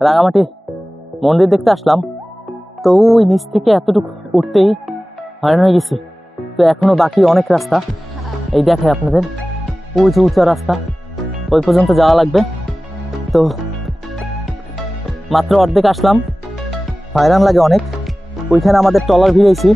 রাঙামাটি মন্দির দেখতে আসলাম। তো ওই নিচ থেকে এতটুকু উঠতেই হয়রান হয়ে গেছি। তো এখনও বাকি অনেক রাস্তা। এই দেখে আপনাদের। উঁচু উঁচা রাস্তা, ওই পর্যন্ত যাওয়া লাগবে। তো মাত্র অর্ধেক আসলাম। হয়রান লাগে অনেক। ওইখানে আমাদের ট্রলার ভিড়েছি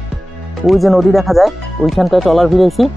ওই যে নদী দেখা যায়, ওইখানটায় ট্রলার ভিড়েছি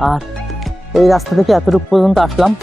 আর এই রাস্তা থেকে এতটুকু পর্যন্ত আসলাম।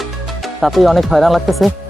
তাতেই অনেক হয়রান লাগতেছে।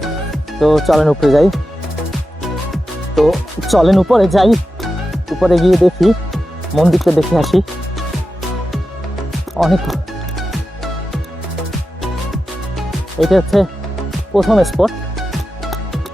তো চলেন উপরে যাই। তো চলেন উপরে যাই। উপরে গিয়ে দেখি, মন্দিরটা দেখে আসি। অনেক। এটা হচ্ছে প্রথম স্পট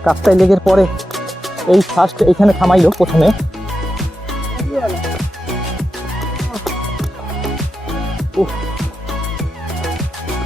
কাপ্তাই লেগের পরে এই ফার্স্ট এখানে থামাইলো প্রথমে।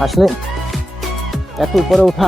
আসলে এত উপরে ওঠা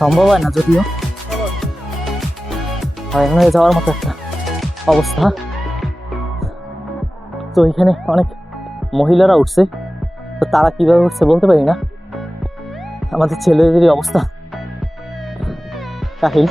সম্ভব হয় না যদিও। হয়রান হয়ে যাওয়ার মতো একটা অবস্থা। তো এখানে অনেক মহিলারা উঠছে। তো তারা কীভাবে উঠছে বলতে পারি না। আমাদের ছেলেদেরই অবস্থা। কাহিল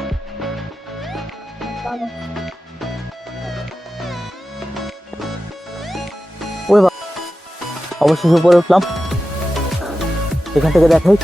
ওই অবশেষে উপরে উঠলাম। এখান থেকে দেখাই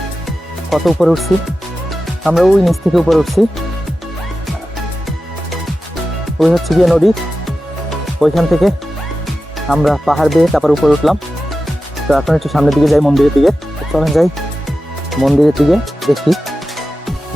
কত উপরে উঠছি। আমরা ওই নিচ থেকে উপরে উঠছি। ওই হচ্ছে গিয়ে নদী। ওইখান থেকে আমরা পাহাড় দিয়ে তারপর উপরে উঠলাম। তো এখন একটু সামনের দিকে যাই মন্দিরের দিকে। চলেন যাই মন্দিরের দিকে, দেখি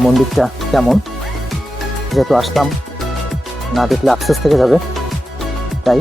মন্দিরটা কেমন। যেহেতু আসলাম, না দেখলে আফসোস থেকে যাবে। তাই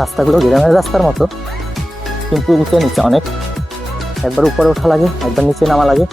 রাস্তাগুলো গ্রামের রাস্তার মতো, কিন্তু উঁচে নিচে অনেক। একবার উপরে ওঠা লাগে, একবার নিচে নামা লাগে।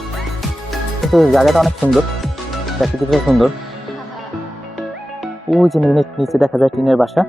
কিন্তু জায়গাটা অনেক সুন্দর প্রাকৃতিকটা সুন্দর। ওই যে নিচে- দেখা যায় টিনের বাসা।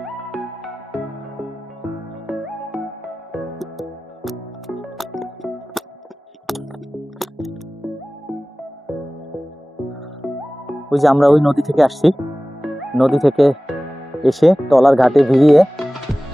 ওই যে আমরা ওই নদী থেকে আসছি। নদী থেকে এসে টলার ঘাটে ভিড়িয়ে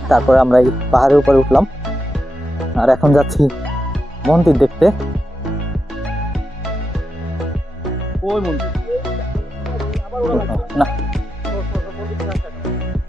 তারপরে আমরা এই পাহাড়ের উপরে উঠলাম। আর এখন যাচ্ছি মন্দির দেখতে? ওই মন্দির। না।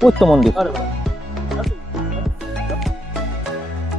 ওই তো মন্দির।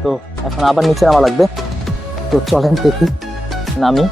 তো এখন আবার নিচে নামা লাগবে। তো চলেন দেখি। নামি।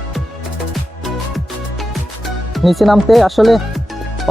নিচে নামতে আসলে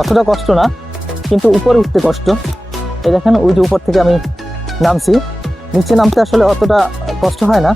অতটা কষ্ট না কিন্তু উপরে উঠতে কষ্ট। এই দেখেন ওই যে উপর থেকে আমি নামছি। নিচে নামতে আসলে অতটা কষ্ট হয় না।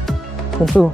কিন্তু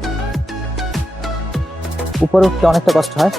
উপরে উঠতে অনেকটা কষ্ট হয়।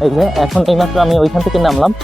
এই যে, এখন এইমাত্র আমি ওইখান থেকে নামলাম।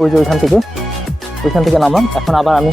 ওই যে ওইখান থেকে ওইখান থেকে নামলাম। এখন আবার আমি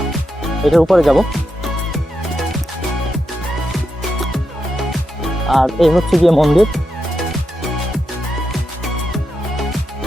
এটার উপরে যাব। আর এই হচ্ছে গিয়ে মন্দির।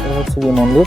এই হচ্ছে গিয়ে মন্দির।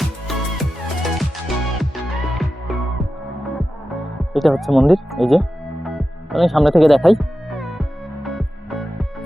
এটা হচ্ছে মন্দির, এই যে। আমি সামনে থেকে দেখাই।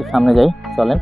একটু সামনে যাই, চলেন।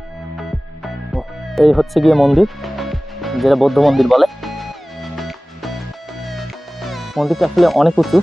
এই হচ্ছে গিয়ে মন্দির, যেটা বৌদ্ধ মন্দির বলে। মন্দিরটা আসলে অনেক উঁচু।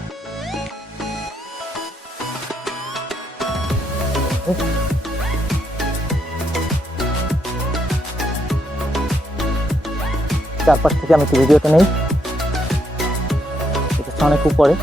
চারপাশ থেকে আমি একটু ভিডিওটা নেই। অনেক উপরে।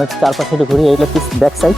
আমি একটু চারপাশে একটু ঘুরি এইগুলো ব্যাক সাইড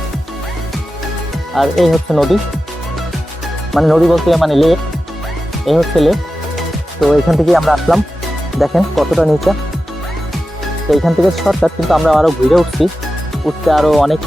আর এই হচ্ছে নদী। মানে নদী বলতে মানে লেক এই হচ্ছে লেক তো এখান থেকেই আমরা আসলাম। দেখেন কতটা নিচে। তো এখান থেকে শর্টকাট কিন্তু আমরা আরও ঘুরে উঠছি। উঠতে আরও অনেক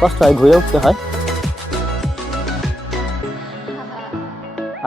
কষ্ট হয় ঘুরে উঠতে হয়।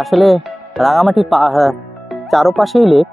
আসলে রাঙামাটির হ্যাঁ, চারোপাশেই লেক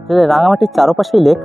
আসলে রাঙামাটির চারোপাশেই লেক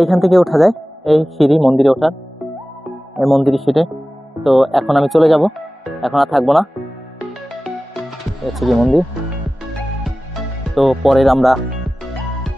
এইখান থেকে ওঠা যায়। এই সিঁড়ি মন্দিরে ওঠার, এই মন্দিরের সিটে তো এখন আমি চলে যাব। এখন আর থাকব না। হচ্ছে মন্দির। তো পরের আমরা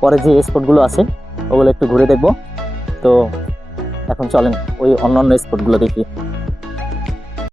পরে যে স্পটগুলো আছে, ওগুলো একটু ঘুরে দেখব। তো এখন চলেন, ওই অন্যান্য অন্য স্পটগুলো দেখি।